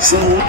Cedars!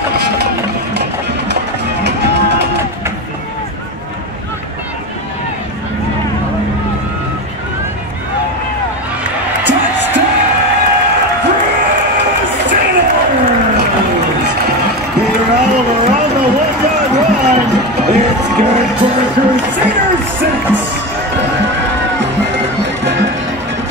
Oliver on the one-guard run. It's good for Crusaders 6.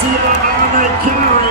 Sierra Arme Killer.